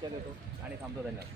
शुभेच्छा देतो. आणि थांबतो धन्यवाद.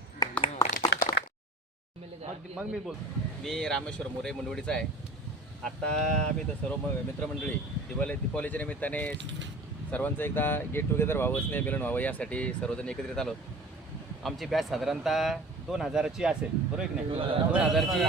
मग मी बोल. मी रामेश्वर मोरे मुंडवडीचा आहे. आत्ता आम्ही तर सर्व मित्रमंडळी दिवाळी दीपावलीच्या निमित्ताने सर्वांचं एकदा गेट टुगेदर व्हावं स्नेह मिलन व्हावं यासाठी सर्वजण एकत्रित आलो. आमची बॅच साधारणतः दोन हजाराची असेल बरोबर की नाही? दोन हजारची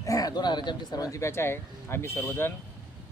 दोन हजाराची आमची सर्वांची बॅच आहे. आम्ही सर्वजण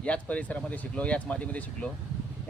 याच परिसरामध्ये शिकलो याच मातीमध्ये शिकलो.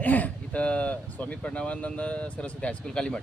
इथं स्वामी प्रणवानंद सरस्वती हायस्कूल कालीमठ.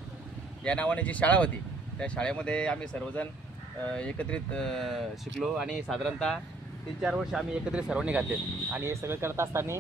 या नावाने जी शाळा होती त्या शाळेमध्ये आम्ही सर्वजण एकत्रित शिकलो आणि साधारणतः तीन चार वर्ष आम्ही एकत्रित सर्वांनी घातले. आणि हे सगळं करत असताना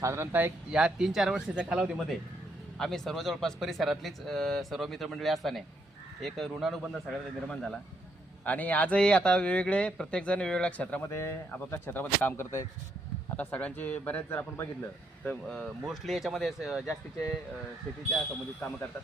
साधारणतः एक या तीन चार वर्षाच्या कालावधीमध्ये आम्ही सर्व जवळपास परिसरातलीच सर्व मित्रमंडळी असताना एक ऋणानुबंध सगळ्यांचा निर्माण झाला. आणि आजही आता वेगवेगळे प्रत्येकजण वेगवेगळ्या क्षेत्रामध्ये आपापल्या क्षेत्रामध्ये काम करत आहेत. आता सगळ्यांचे बऱ्याच जर आपण बघितलं तर मोस्टली याच्यामध्ये जास्तीचे शेतीच्या संबंधित कामं करतात.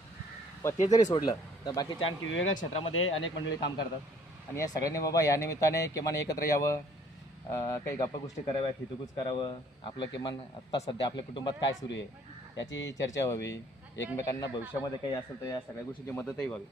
पण ते जरी सोडलं तर बाकीच्या आणखी वेगवेगळ्या क्षेत्रामध्ये अनेक मंडळी काम करतात. आणि या सगळ्यांनी बाबा या निमित्ताने किमान एकत्र यावं काही गप्पा गोष्टी कराव्यात हितगुज करावं आपलं किमान आत्ता सध्या आपल्या कुटुंबात काय सुरू आहे याची चर्चा व्हावी एकमेकांना भविष्यामध्ये काही असेल तर या सगळ्या गोष्टींची मदतही व्हावी.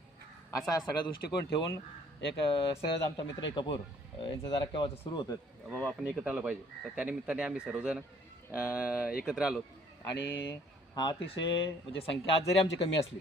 असा सगळा दृष्टिकोन ठेवून एक सहज आमचा मित्र आहे कपूर. यांचं जरा केव्हाचं सुरू होतं बाबा आपण एकत्र आलं पाहिजे. तर त्यानिमित्ताने आम्ही सर्वजण एकत्र आलो. आणि हा अतिशय म्हणजे संख्या आज जरी आमची कमी असली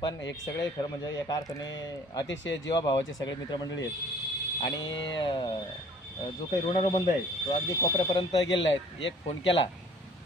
पण एक सगळे खरं म्हणजे एका अर्थाने अतिशय जीवाभावाचे सगळे मित्रमंडळी आहेत. आणि जो काही ऋणानुबंध आहे तो अगदी कोपऱ्यापर्यंत गेलेला आहे. एक फोन केला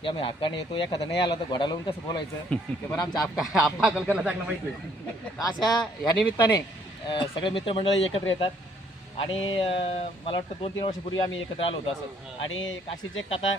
की आम्ही हक्काने येतो एखादा नाही आला तर घोडा लावून कसं बोलायचं? ते पण आमच्या आपका आप्पा कलकला चांगलं माहिती आहे. अशा ह्या निमित्ताने सगळे मित्रमंडळी एकत्र येतात. आणि मला वाटतं दोन तीन वर्षापूर्वी आम्ही एकत्र आलो होतो असं. आणि काशीची एक आता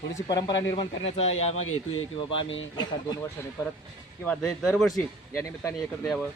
थोडीशी परंपरा निर्माण करण्याचा यामागे हेतू आहे की बाबा आम्ही एखाद दोन वर्षांनी परत किंवा दर दरवर्षी या निमित्ताने एकत्र यावं.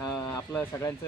आपलं सगळ्यांचं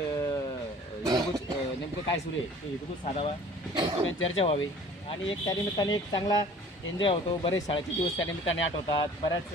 हितगुज नेमकं काय सुरू आहे ते हितगुज साधावा. सगळ्यांची चर्चा व्हावी. आणि एक त्यानिमित्ताने एक चांगला एन्जॉय होतो. बरेच शाळेचे दिवस त्यानिमित्ताने आठवतात. बऱ्याच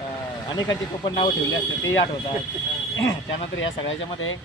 अनेकांची कुपन नावं ठेवली असते तेही आठवतात. त्यानंतर या सगळ्याच्यामध्ये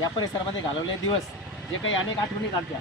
या परिसरामध्ये घालवले दिवस जे काही अनेक आठवणी आमच्या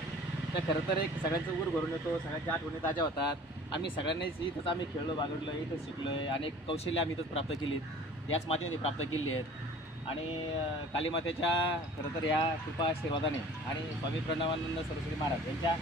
त्या खरं तर एक सगळ्यांचं ऊर भरून येतो सगळ्यांच्या आठवणी ताज्या होतात. आम्ही सगळ्यांनीच इथंच आम्ही खेळलो बागडलो इथंच शिकलो आहे अनेक कौशल्य आम्ही इथंच प्राप्त केली याच माध्यमाने प्राप्त केली आहेत. आणि कालीमातेच्या खरं तर या कृपा आशीर्वादाने आणि स्वामी प्रणवानंद सरस्वती महाराज यांच्या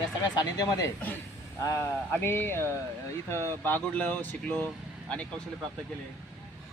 या सगळ्या सानिध्यामध्ये आम्ही इथं बागुडलो शिकलो. अनेक कौशल्य प्राप्त केले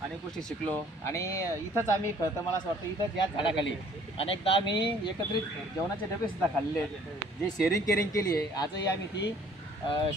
अनेक गोष्टी शिकलो. आणि इथंच आम्ही खरं तर मला असं वाटतं इथंच याच झाडाखाली अनेकदा आम्ही एकत्रित जेवणाचे डबेसुद्धा खाल्ले आहेत. जे शेअरिंग केअरिंग केली आहे आजही आम्ही ती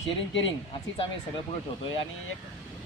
शेअरिंग केअरिंग अशीच आम्ही सगळं पुढे ठेवतो आहे आणि एक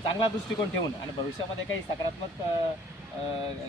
चांगला दृष्टिकोन ठेवून आणि भविष्यामध्ये काही सकारात्मक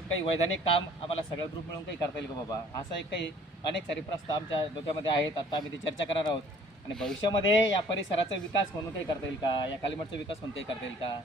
काही वैधानिक काम आम्हाला सगळं ग्रुप मिळून काही करता येईल का बाबा? असा एक काही अनेक सारे प्रस्ताव आमच्या डोक्यामध्ये आहेत. आता आम्ही ती चर्चा करणार आहोत. आणि भविष्यामध्ये या परिसराचा विकास म्हणून काही करता येईल का? या कालीमठचा विकास म्हणून काही करता येईल का?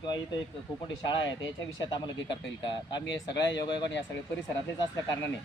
किंवा इथं एक खूप मोठी शाळा आहे त्याच्या विषयात आम्हाला काही करता येईल का? आम्ही सगळ्या योगायोगाने या सगळ्या परिसरातलेच असल्या कारणाने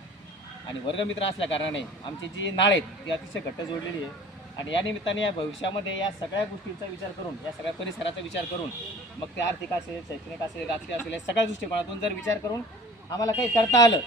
आणि वर्गमित्र असल्या कारणाने आमची जी नाळ आहेत ती अतिशय घट्ट जोडलेली आहे. आणि या निमित्ताने या भविष्यामध्ये या सगळ्या गोष्टींचा विचार करून या सगळ्या परिसराचा विचार करून मग ते आर्थिक असेल शैक्षणिक असेल राजकीय असेल या सगळ्या दृष्टिकोनातून जर विचार करून आम्हाला काही करता आलं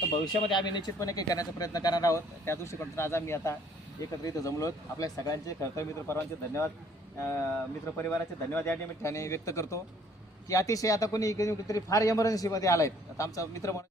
तर भविष्यामध्ये आम्ही निश्चितपणे काही करण्याचा प्रयत्न करणार आहोत. त्या दृष्टिकोनातून आज आम्ही आता एकत्र इथं जमलो आहोत आपल्या सगळ्यांचे खरतर मित्र परवांचे धन्यवाद. मित्रपरिवाराचे धन्यवाद या निमित्ताने व्यक्त करतो. की अतिशय आता कोणी तरी फार एमर्जन्सीमध्ये आलाय. आता आमचा मित्र म्हणून